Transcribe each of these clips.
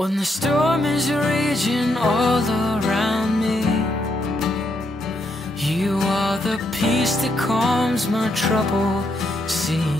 When the storm is raging all around me, you are the peace that calms my troubled sea.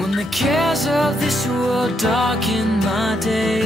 When the cares of this world darken my day,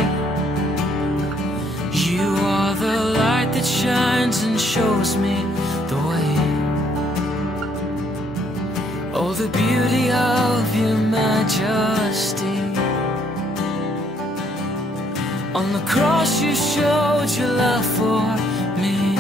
you are the light that shines and shows me the way. Oh, the beauty of your majesty. On the cross you showed your love for me.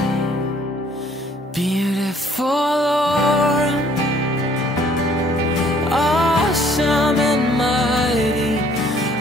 Beautiful Lord Awesome and mighty.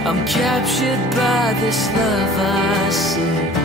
I'm captured by this love I see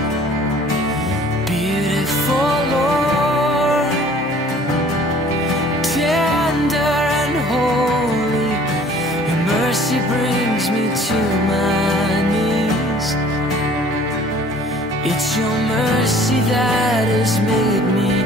it's your mercy that has made me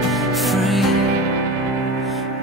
free,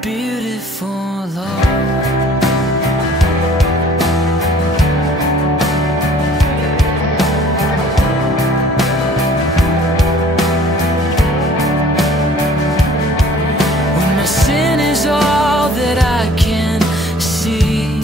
beautiful love. When my sin is all that I can see,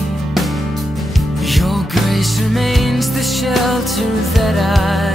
your grace remains the shelter that I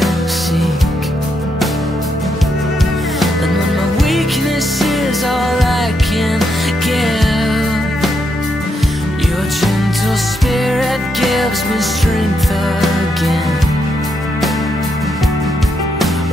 gives me strength again.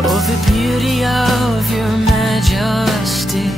Oh, the beauty of your majesty.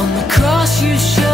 On the cross, you showed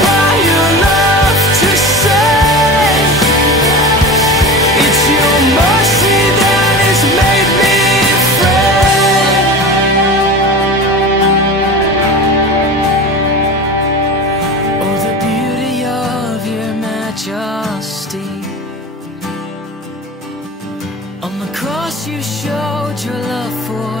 you showed your love for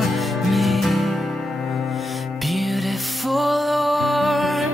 me. Beautiful Lord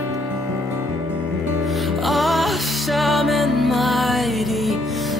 Awesome and mighty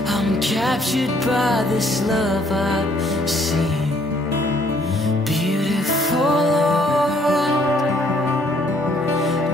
I'm captured by this love I see Beautiful Lord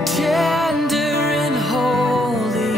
Tender and holy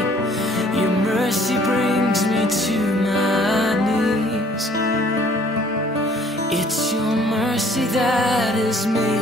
Your mercy brings mercy that made me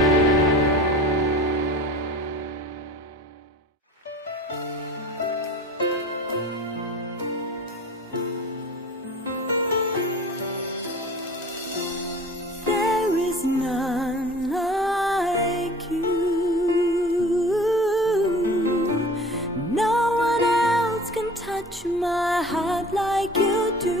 heart like you do.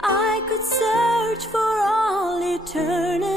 I could search for all eternity